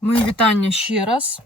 Мої вітання ще раз.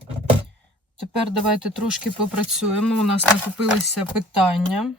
Тепер давайте трошки попрацюємо. У нас накопилися питання.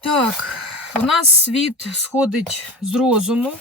Так, у нас світ сходить з розуму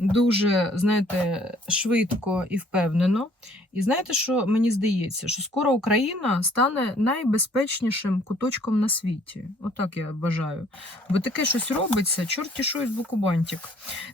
дуже, знаєте, швидко і впевнено. І знаєте, що мені здається, що скоро Україна стане найбезпечнішим куточком на світі. Отак я бажаю. Бо таке щось робиться, чорті що із боку бантик.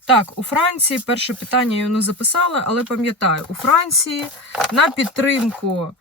Так, у Франції перше питання я не записала, але пам'ятаю, у Франції на підтримку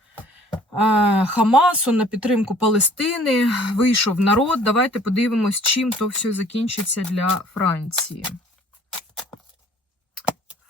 Хамасу, на підтримку Палестини вийшов народ. Давайте подивимось, чим то все закінчиться для Франції.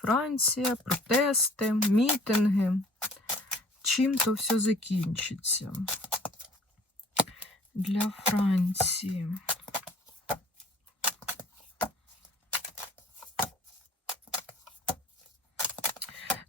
Франція, протести, мітинги. Чим то все закінчиться для Франції?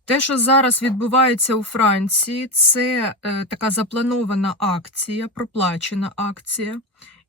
Те, що зараз відбувається у Франції, це е, така запланована акція, проплачена акція,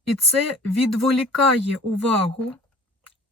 і це відволікає увагу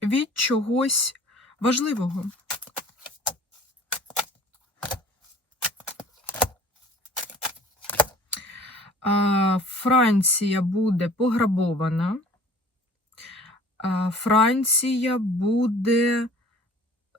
від чогось важливого. Франція буде пограбована. Франція буде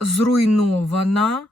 зруйнована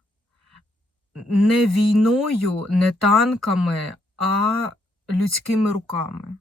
не війною, не танками, а людськими руками.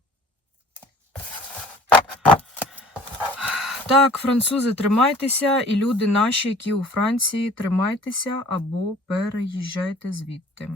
Так, французи, тримайтеся, і люди наші, які у Франції, тримайтеся або переїжджайте звідти.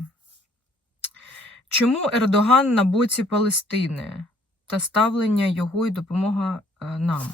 Чому Ердоган на боці Палестини та ставлення його і допомога е, нам?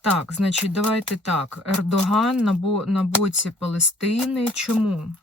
Так, значить, давайте так. Ердоган на, бо, на боці Палестини. Чому?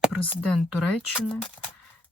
Президент Туреччини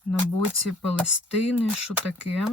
на боці Палестини. Що таке?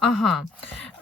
Ага.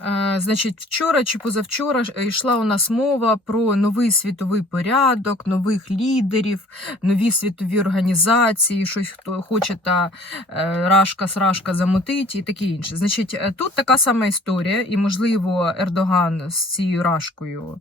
Е, значить, вчора чи позавчора йшла у нас мова про новий світовий порядок, нових лідерів, нові світові організації, щось хто хоче та е, рашка-срашка замотить і таке інше. Значить, е, тут така сама історія, і, можливо, Ердоган з цією рашкою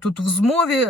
тут в змові,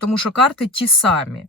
тому що карти ті самі.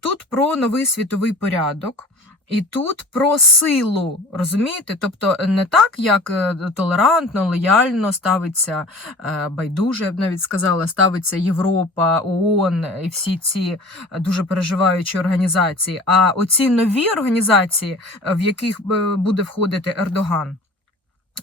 Тут про новий світовий порядок. І тут про силу, розумієте? Тобто не так, як е, толерантно, лояльно ставиться е, байдуже, я б навіть сказала, ставиться Європа, ООН і всі ці е, дуже переживаючі організації. А оці нові організації, е, в яких е, буде входити Ердоган.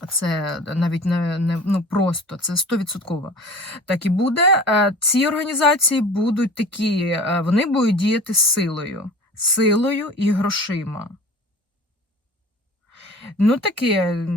Це навіть не, не ну просто це стовідсотково. Так і буде. Е, Ці організації будуть такі, е, вони будуть діяти з силою силою і грошима. Ну, таке.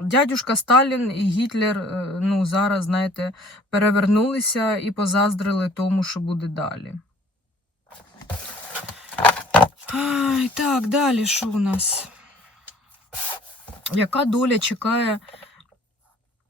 Дядюшка Сталін і Гітлер, е, ну, зараз, знаєте, перевернулися і позаздрили тому, що буде далі. Ай, так, далі що у нас? Яка доля чекає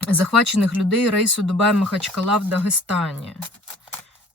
захвачених людей рейсу Дубай Махачкала в Дагестані?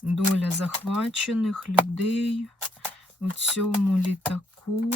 Доля захвачених людей у цьому літаку.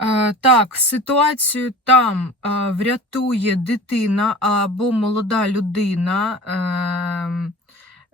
Е, Так, ситуацію там е, врятує дитина або молода людина.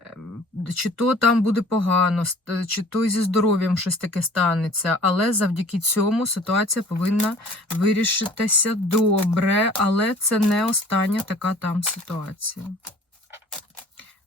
Ем, Чи то там буде погано, чи то зі здоров'ям щось таке станеться, але завдяки цьому ситуація повинна вирішитися добре, але це не остання така там ситуація.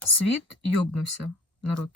Світ йобнувся, народ.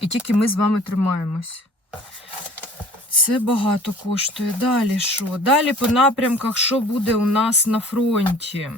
І тільки ми з вами тримаємось. Це багато коштує. Далі що? Далі по напрямках, що буде у нас на фронті?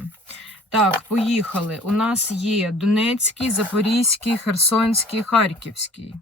Так, поїхали. У нас є Донецький, Запорізький, Херсонський, Харківський.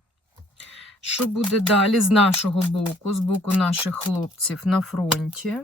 Що буде далі з нашого боку, з боку наших хлопців на фронті?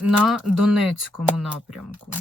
На Донецькому напрямку.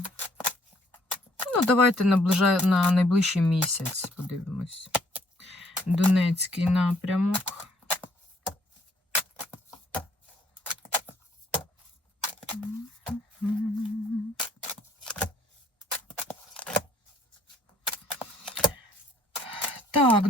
Ну, давайте наближа... на найближчий місяць подивимось. Донецький напрямок.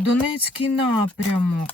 Донецький напрямок.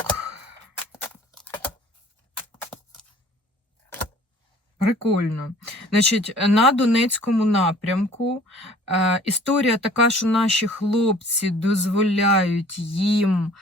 Прикольно. Значить, на Донецькому напрямку е, історія така, що наші хлопці дозволяють їм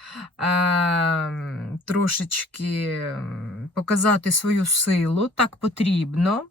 е, трошечки показати свою силу, так потрібно.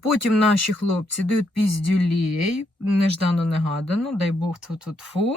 Потім наші хлопці дають піздюлей, неждано негадано, дай Бог тфу-тфу-тфу.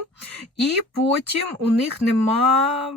І потім у них нема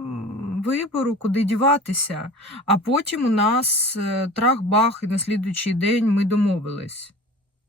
вибору, куди діватися. А потім у нас е, трах-бах, і на слідуючий день ми домовились.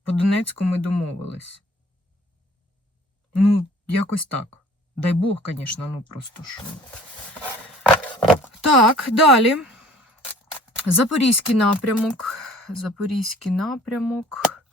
По Донецьку ми домовились. Ну, якось так. Дай Бог, звісно, ну просто що. Так, далі. Запорізький напрямок. Запорізький напрямок.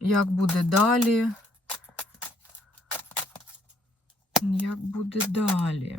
Як буде далі? Як буде далі?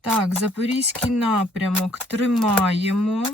Так, Запорізький напрямок тримаємо.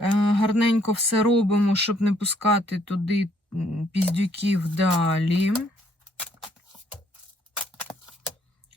Е, Гарненько все робимо, щоб не пускати туди піздюків далі.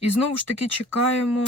І знову ж таки чекаємо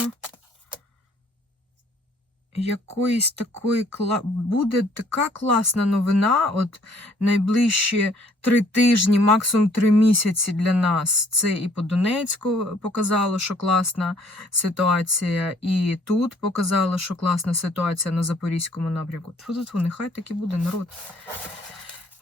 якоїсь такої буде така класна новина. От найближчі три тижні, максимум три місяці для нас. Це і по Донецьку показало, що класна ситуація, і тут показало, що класна ситуація на Запорізькому напрямку. Тут нехай так і буде народ.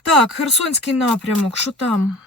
Так, Херсонський напрямок, що там?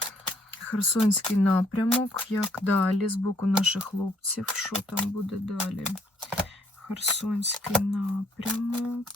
Херсонський напрямок, як далі з боку наших хлопців, що там буде далі? Херсонський напрямок.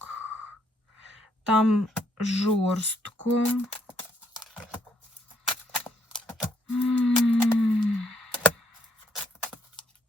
Там жорстко.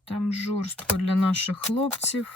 Там жорстко для наших хлопців.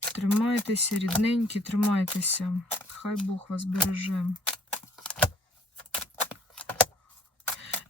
Тримайтеся, рідненькі, тримайтеся. Хай Бог вас береже.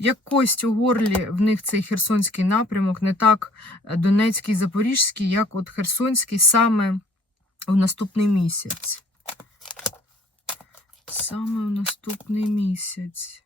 Як кость у горлі в них цей херсонський напрямок, не так е, Донецький, Запорізький, як от Херсонський саме в наступний місяць. Саме в наступний місяць.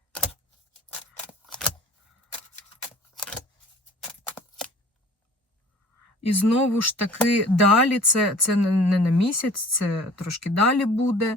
І знову ж таки далі, це, це не на місяць, це трошки далі буде,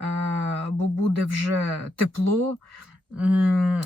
е, бо буде вже тепло.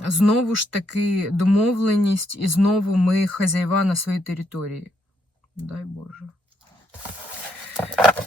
Знову ж таки домовленість, і знову ми хазяєва на своїй території. Дай Боже.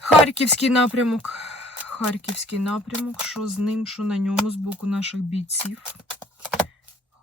Харківський напрямок. Харківський напрямок. Що з ним, що на ньому з боку наших бійців.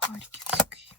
Харківський.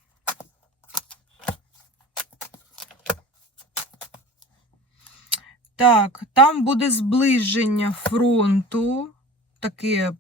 Так, там буде зближення фронту. Таке,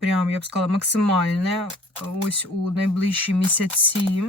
прям, я б сказала, максимальне. Ось у найближчі місяці.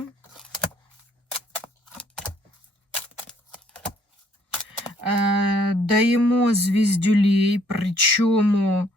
Е, даємо звіздюлей, причому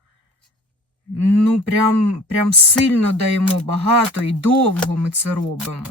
ну, прям, прям сильно даємо багато і довго ми це робимо.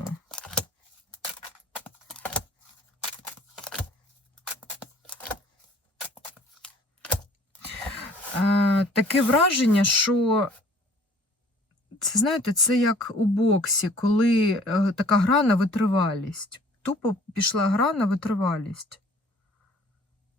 Е, таке враження, що це, знаєте, це як у боксі, коли е, така гра на витривалість. Тупо пішла гра на витривалість.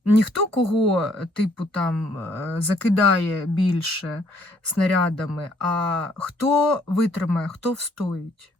Ніхто кого, типу, там е, закидає більше снарядами, а хто витримає, хто встоїть.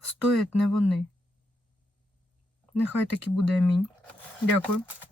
Встоять не вони. Нехай так і буде амінь. Дякую.